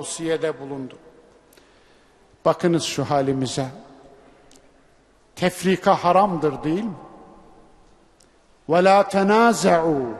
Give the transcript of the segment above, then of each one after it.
tavsiyede bulundu. Bakınız şu halimize. Tefrika haramdır değil mi? وَلَا تَنَازَعُوا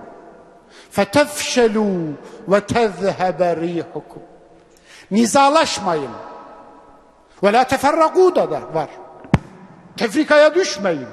فَتَفْشَلُوا وَتَذْهَبَ رِيحُكُمْ Nizalaşmayın. وَلَا تَفَرَّقُوا da, da var. Tefrikaya düşmeyin.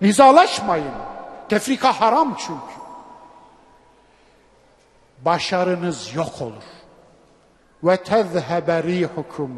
Nizalaşmayın. Tefrika haram çünkü. Başarınız yok olur. Ve tezhebe rihukum.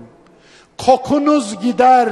Kokunuz gider,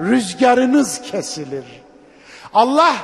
rüzgarınız kesilir. Allah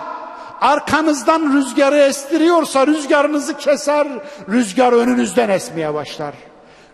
arkanızdan rüzgarı estiriyorsa rüzgarınızı keser, rüzgar önünüzden esmeye başlar.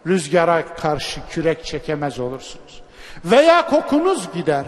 Rüzgara karşı kürek çekemez olursunuz. Veya kokunuz gider.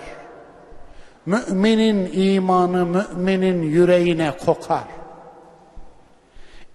Müminin imanı müminin yüreğine kokar.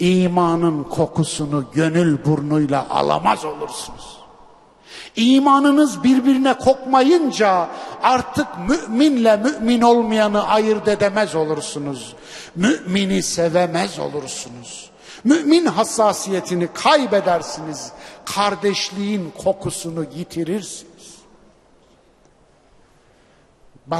İmanın kokusunu gönül burnuyla alamaz olursunuz. İmanınız birbirine kokmayınca artık müminle mümin olmayanı ayırt edemez olursunuz. Mümini sevemez olursunuz. Mümin hassasiyetini kaybedersiniz. Kardeşliğin kokusunu yitirirsiniz.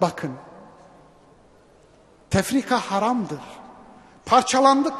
Bakın. Tefrika haramdır. Parçalandık.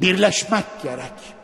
Birleşmek gerek.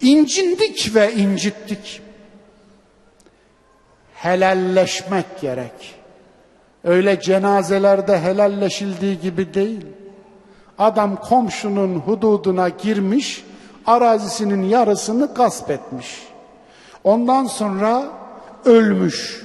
İncindik ve incittik. Helalleşmek gerek. Öyle cenazelerde helalleşildiği gibi değil. Adam komşunun hududuna girmiş, arazisinin yarısını gasp etmiş. Ondan sonra ölmüş.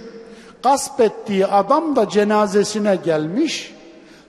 Gasp ettiği adam da cenazesine gelmiş.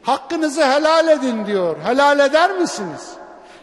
Hakkınızı helal edin diyor. Helal eder misiniz?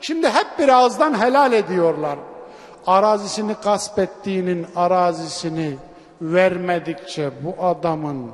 Şimdi hep bir ağızdan helal ediyorlar. Arazisini gasp ettiğinin arazisini vermedikçe bu adamın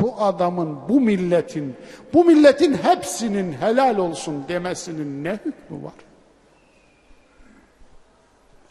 bu adamın, bu milletin, bu milletin hepsinin helal olsun demesinin ne hükmü var?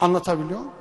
Anlatabiliyor muyum?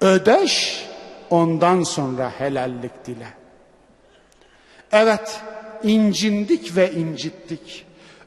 Ödeş, ondan sonra helallik dile. Evet, incindik ve incittik.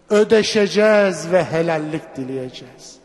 Ödeşeceğiz ve helallik dileyeceğiz.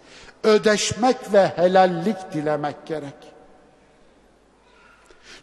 Ödeşmek ve helallik dilemek gerek.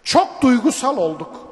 Çok duygusal olduk.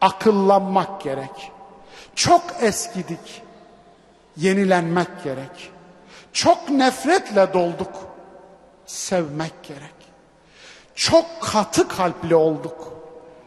Akıllanmak gerek. Çok eskidik. Yenilenmek gerek. Çok nefretle dolduk. Sevmek gerek. Çok katı kalpli olduk.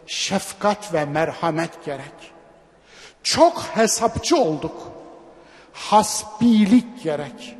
Şefkat ve merhamet gerek. Çok hesapçı olduk. Hasbilik gerek.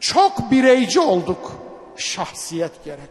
Çok bireyci olduk. Şahsiyet gerek.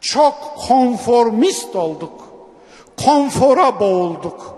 Çok konformist olduk. Konfora boğulduk.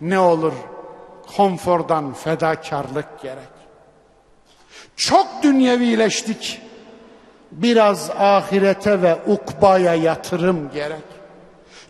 Ne olur? Konfordan fedakarlık gerek. Çok dünyevileştik. Biraz ahirete ve ukbaya yatırım gerek.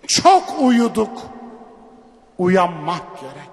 Çok uyuduk. Uyanmak gerek.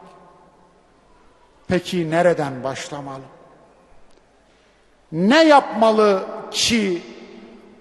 Peki nereden başlamalı? Ne yapmalı ki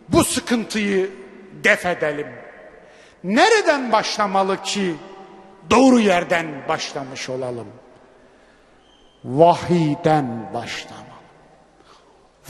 bu sıkıntıyı def edelim? Nereden başlamalı ki doğru yerden başlamış olalım? Vahiyden başlamalı.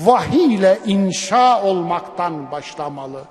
Vahiy ile inşa olmaktan başlamalı.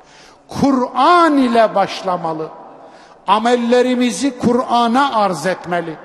Kur'an ile başlamalı. Amellerimizi Kur'an'a arz etmeli.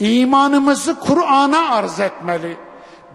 İmanımızı Kur'an'a arz etmeli.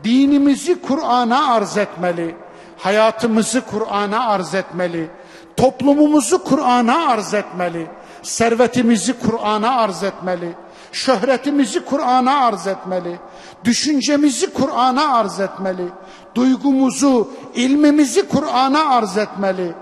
Dinimizi Kur'an'a arz etmeli. Hayatımızı Kur'an'a arz etmeli. Toplumumuzu Kur'an'a arz etmeli. Servetimizi Kur'an'a arz etmeli. Şöhretimizi Kur'an'a arz etmeli. Düşüncemizi Kur'an'a arz etmeli. Duygumuzu, ilmimizi Kur'an'a arz etmeli.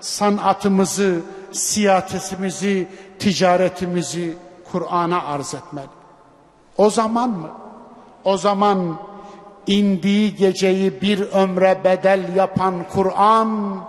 Sanatımızı, siyasetimizi, ticaretimizi Kur'an'a arz etmeli. O zaman mı? O zaman indiği geceyi bir ömre bedel yapan Kur'an,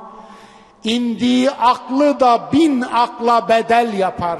indiği aklı da bin akla bedel yapar.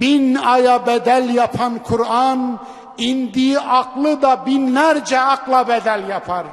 Bin aya bedel yapan Kur'an, indiği aklı da binlerce akla bedel yapar.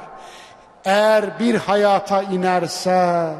Eğer bir hayata inerse,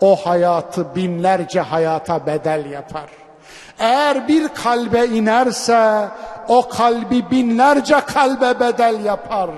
o hayatı binlerce hayata bedel yapar. Eğer bir kalbe inerse, o kalbi binlerce kalbe bedel yapar.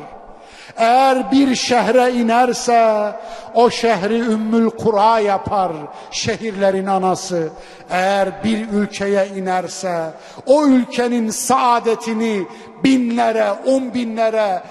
Eğer bir şehre inerse o şehri ümmül kura yapar şehirlerin anası. Eğer bir ülkeye inerse o ülkenin saadetini binlere, on binlere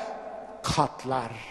katlar.